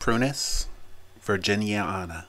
Prunus virginiana.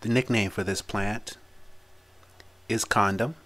The nickname for this plant is condom.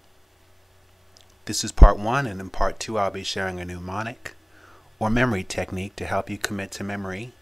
This is part one, and in part two, I'll be sharing a mnemonic or memory technique to help you commit to memory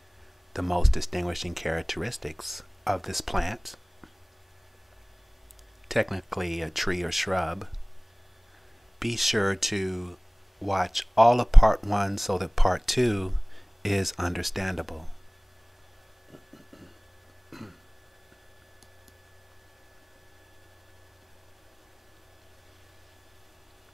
the most distinguishing characteristics of this plant. Technically, a tree or shrub. Be sure to watch all of part one so that part two is understandable.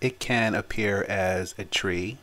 It can appear as a tree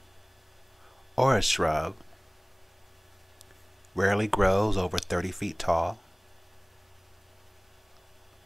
or a shrub. Rarely grows over 30 feet tall,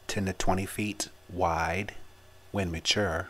10 to 20 feet wide when mature.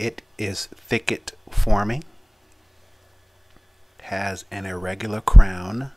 It is thicket forming, has an irregular crown,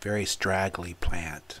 very straggly plant.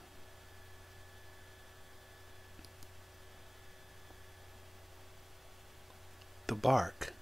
The bark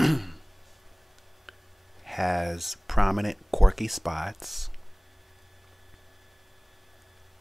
has prominent corky spots,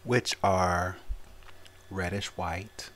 which are reddish white.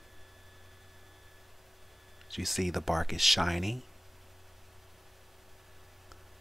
As you see, the bark is shiny.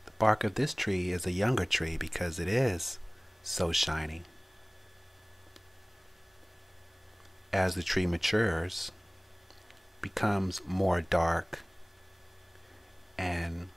The bark of this tree is a younger tree because it is so shiny. As the tree matures, becomes more dark and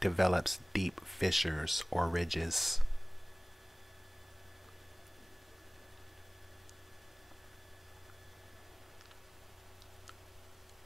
develops deep fissures or ridges.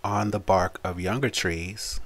On the bark of younger trees,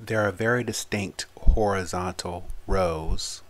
there are very distinct horizontal rows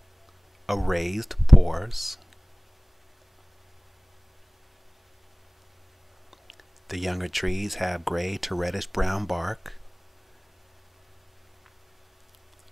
of raised pores. The younger trees have gray to reddish brown bark.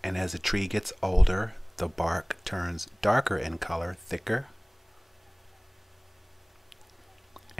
And as the tree gets older, the bark turns darker in color, thicker.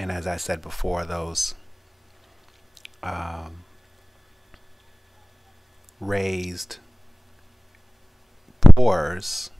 And as I said before, those um, raised pores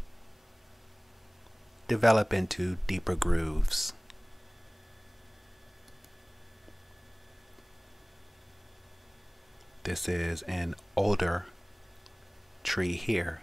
develop into deeper grooves. This is an older tree here.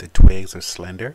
The twigs are slender.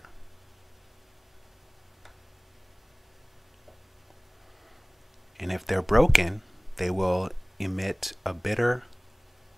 And if they're broken, they will emit a bitter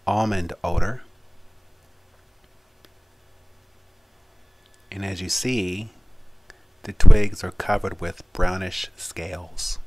almond odor. And as you see, the twigs are covered with brownish scales.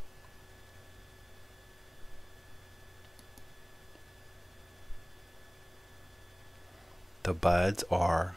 The buds are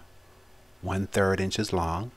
one third inches long.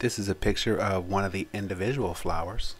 This is a picture of one of the individual flowers.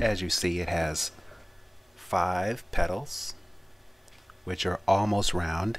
As you see, it has five petals, which are almost round.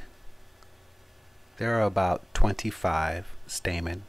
There are about 25 stamen.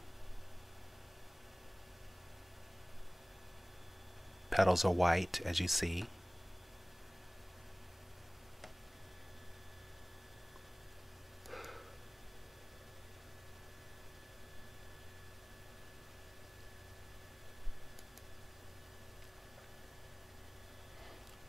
Petals are white, as you see.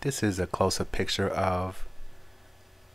This is a close-up picture of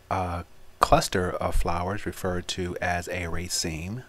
a cluster of flowers referred to as a raceme.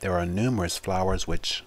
There are numerous flowers which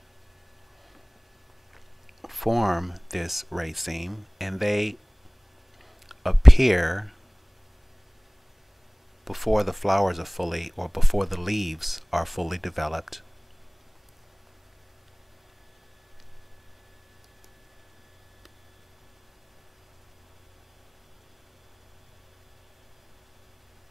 form this raceme and they appear before the flowers are fully or before the leaves are fully developed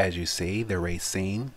As you see, the raceme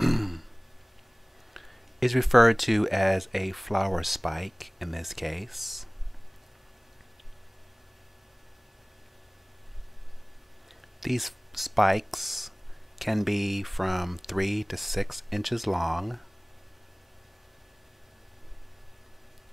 is referred to as a flower spike in this case. These spikes can be from 3 to 6 inches long.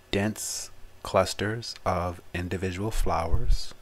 Dense clusters of individual flowers.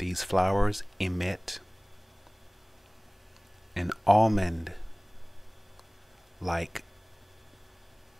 These flowers emit an almond like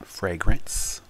fragrance.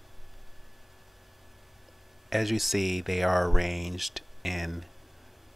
As you see, they are arranged in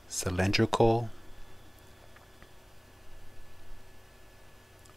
cylindrical,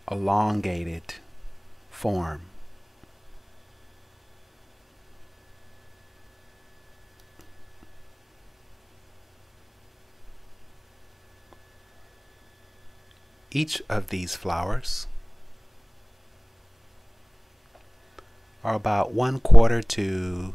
elongated form. Each of these flowers are about one quarter to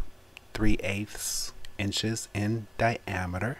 three eighths inches in diameter.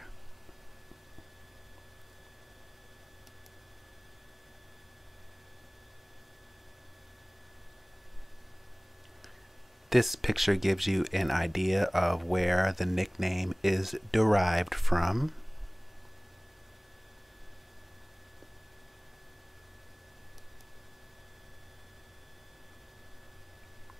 This picture gives you an idea of where the nickname is derived from.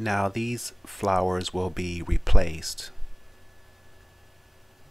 Now these flowers will be replaced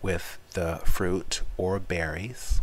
with the fruit or berries.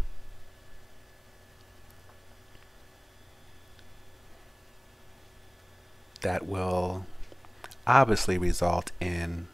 That will obviously result in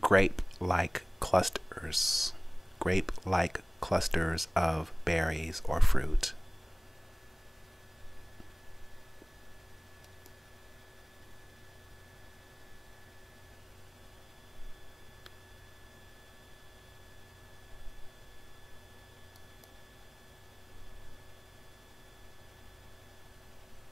grape-like clusters, grape-like clusters of berries or fruit.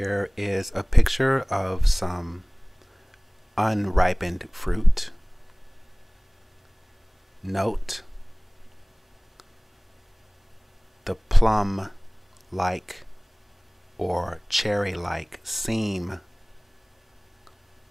Here is a picture of some unripened fruit. Note the plum like or cherry like seam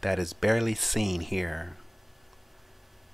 that is barely seen here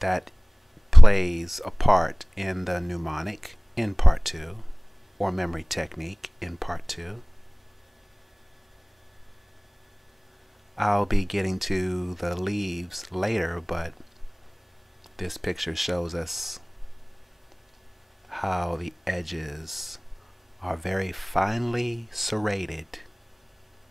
that plays a part in the mnemonic in part 2 or memory technique in part 2. I'll be getting to the leaves later, but this picture shows us how the edges are very finely serrated.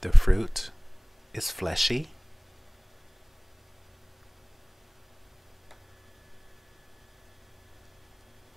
The fruit is fleshy.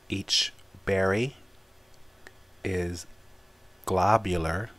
Each berry is globular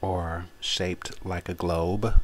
or shaped like a globe.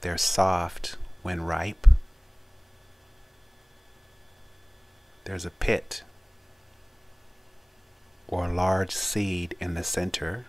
They're soft when ripe. There's a pit or large seed in the center,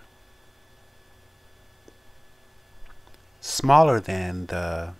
smaller than the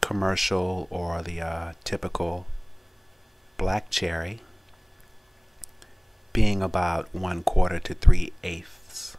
commercial or the uh, typical black cherry, being about one quarter to three eighths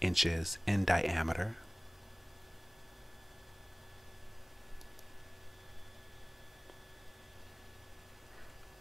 inches in diameter.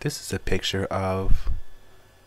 This is a picture of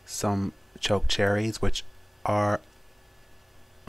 some choke cherries, which are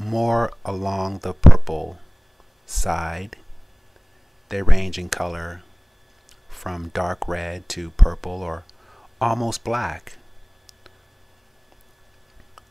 more along the purple side. They range in color from dark red to purple or almost black.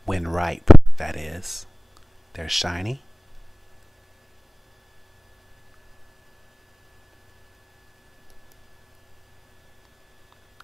When ripe, that is. They're shiny.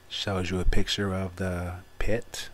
Shows you a picture of the pit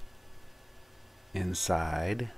inside.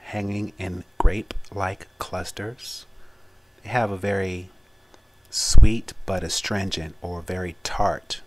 Hanging in grape-like clusters. They have a very sweet but astringent or very tart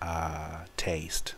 uh, taste.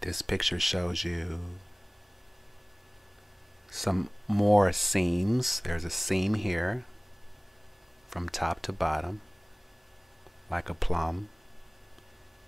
This picture shows you some more seams. There's a seam here from top to bottom, like a plum.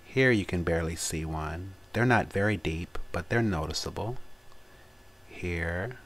Here you can barely see one. They're not very deep, but they're noticeable. Here,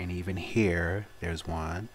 and even here, there's one.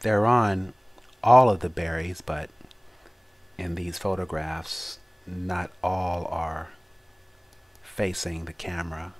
They're on all of the berries, but in these photographs, not all are facing the camera.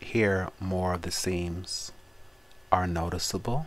Here, more of the seams are noticeable.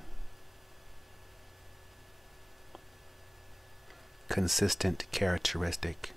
Consistent characteristic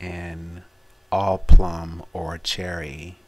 in all plum or cherry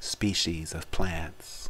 species of plants.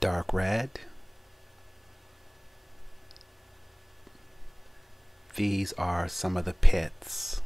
Dark red. These are some of the pits.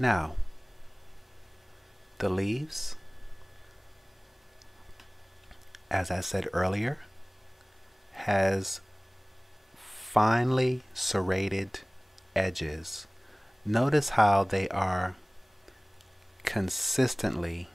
Now, the leaves, as I said earlier, has finely serrated edges. Notice how they are consistently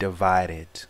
divided.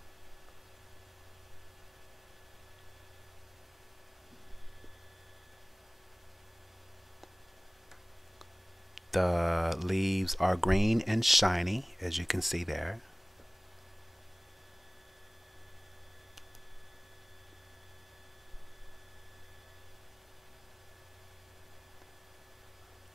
The leaves are green and shiny, as you can see there.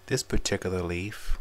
This particular leaf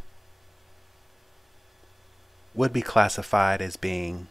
would be classified as being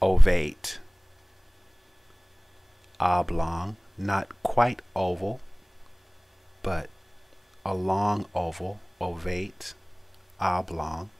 ovate, oblong, not quite oval, but a long oval, ovate, oblong.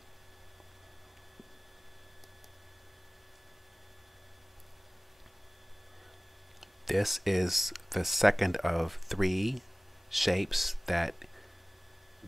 This is the second of three shapes that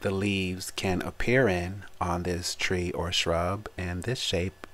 the leaves can appear in on this tree or shrub and this shape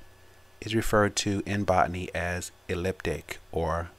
is referred to in botany as elliptic or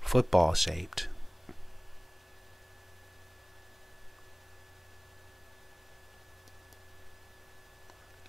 football shaped.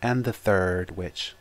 And the third, which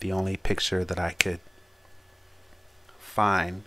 the only picture that I could find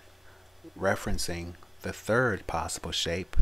referencing the third possible shape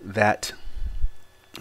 that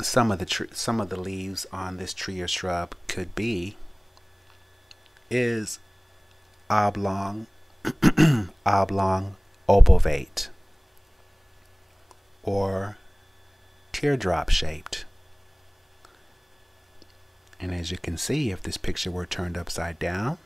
some of the some of the leaves on this tree or shrub could be is oblong oblong obovate or teardrop shaped and as you can see if this picture were turned upside down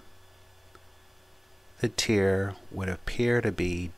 the tear would appear to be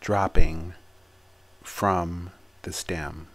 dropping from the stem.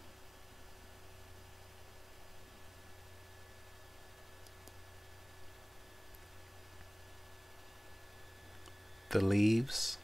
The leaves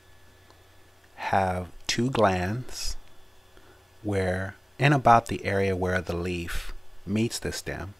have two glands where in about the area where the leaf meets the stem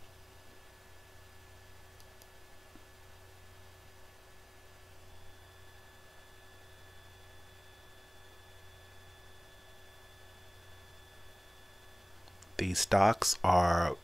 These stalks are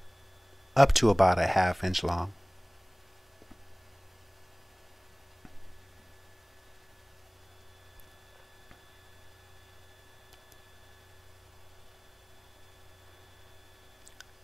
up to about a half inch long.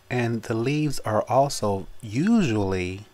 And the leaves are also usually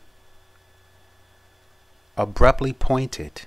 abruptly pointed.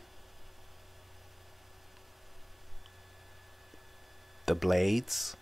The blades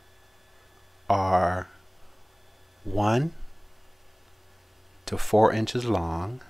are one to to 4 inches long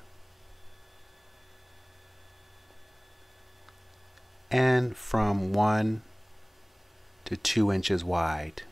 and from 1 to 2 inches wide.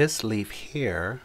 This leaf here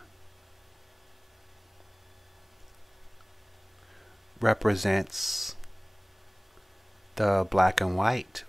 represents the black and white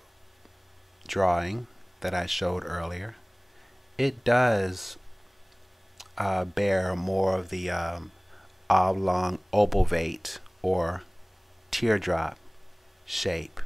drawing that I showed earlier. It does uh, bear more of the um, oblong obovate or teardrop shape,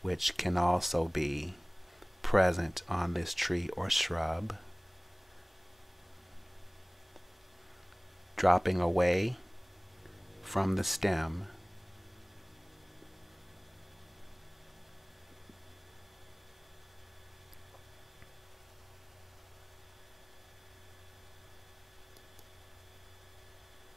which can also be present on this tree or shrub. Dropping away from the stem.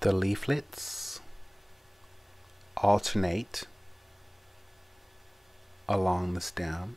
The leaflets alternate along the stem.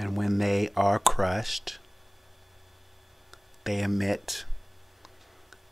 And when they are crushed, they emit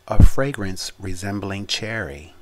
a fragrance resembling cherry.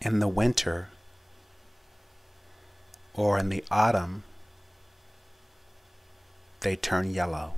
In the winter or in the autumn, they turn yellow.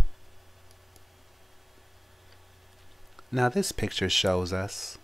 Now this picture shows us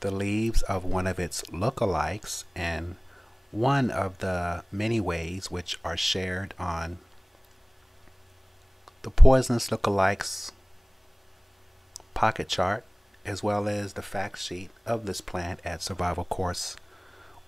the leaves of one of its lookalikes and one of the many ways which are shared on the poisonous lookalikes pocket chart as well as the fact sheet of this plant at survival course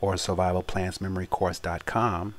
or survivalplantsmemorycourse.com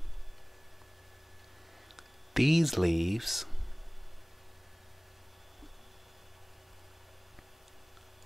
these leaves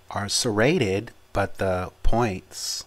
are serrated, but the points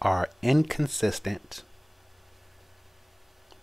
are inconsistent.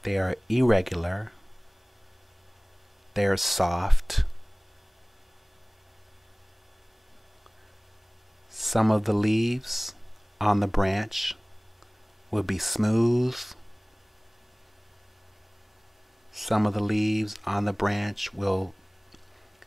They are irregular. They are soft. Some of the leaves on the branch will be smooth some of the leaves on the branch will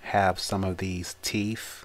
have some of these teeth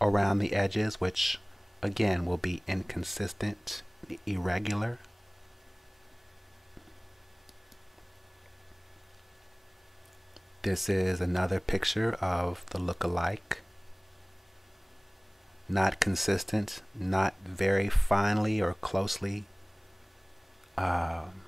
around the edges, which again will be inconsistent, irregular. This is another picture of the look-alike. Not consistent, not very finely or closely um,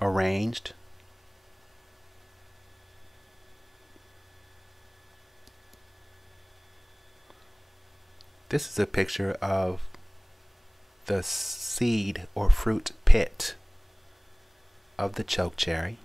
arranged. This is a picture of the seed or fruit pit of the chokecherry.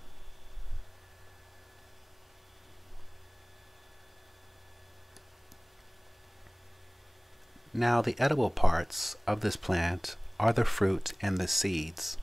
Now the edible parts of this plant are the fruit and the seeds.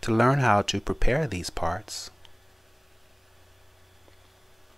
To learn how to prepare these parts,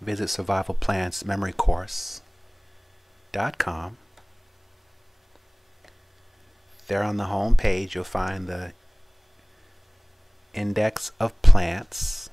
visit Survival Plants Memory Course com. There on the home page you'll find the index of plants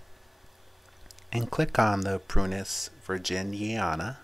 and click on the Prunus virginiana,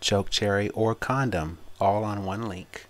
chokecherry, or condom all on one link.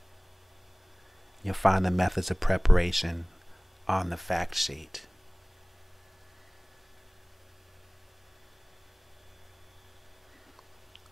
You'll find the methods of preparation on the fact sheet.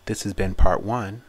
This has been part one.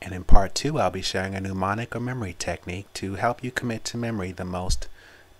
And in part two, I'll be sharing a mnemonic or memory technique to help you commit to memory the most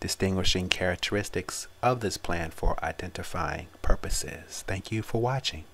distinguishing characteristics of this plant for identifying purposes. Thank you for watching.